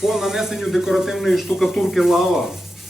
По нанесенню декоративної штукатурки лава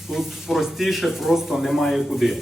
тут простіше просто немає куди.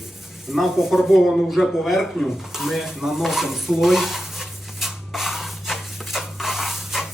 На пофарбовану вже поверхню ми наносимо слой.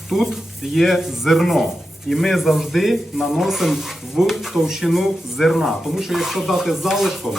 Тут є зерно. І ми завжди наносимо в товщину зерна. Тому що якщо дати залишком,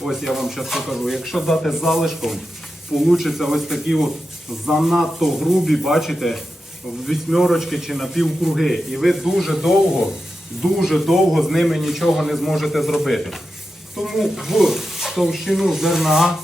ось я вам зараз покажу, якщо дати залишком, получиться ось такі от занадто грубі, бачите, в вісьмерочки чи на півкруги. І ви дуже довго, дуже довго з ними нічого не зможете зробити. Тому в товщину зерна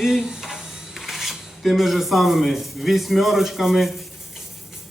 і тими же самими вісьмерочками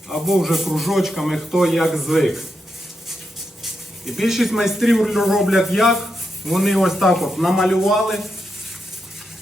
або вже кружочками, хто як звик. І більшість майстрів роблять як? Вони ось так от намалювали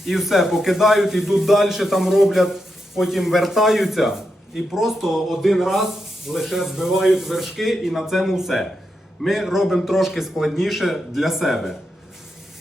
і все, покидають, ідуть далі, там роблять, потім вертаються і просто один раз лише збивають вершки і на цьому все. Ми робимо трошки складніше для себе.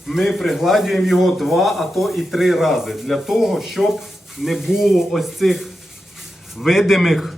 Ми пригладюємо його два, а то і три рази для того, щоб не було ось цих видимих,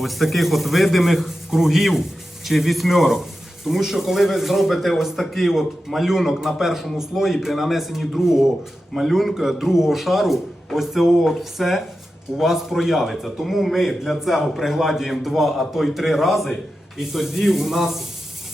ось таких от видимих кругів чи вісьмерок. Тому що коли ви зробите ось такий от малюнок на першому слої при нанесенні другого малюнка, другого шару, ось це от все у вас проявиться. Тому ми для цього пригладюємо два, а то й три рази. І тоді у нас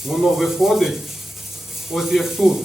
воно виходить, ось як тут.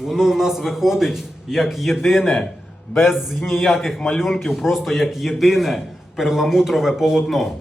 Воно у нас виходить як єдине, без ніяких малюнків, просто як єдине перламутрове полотно.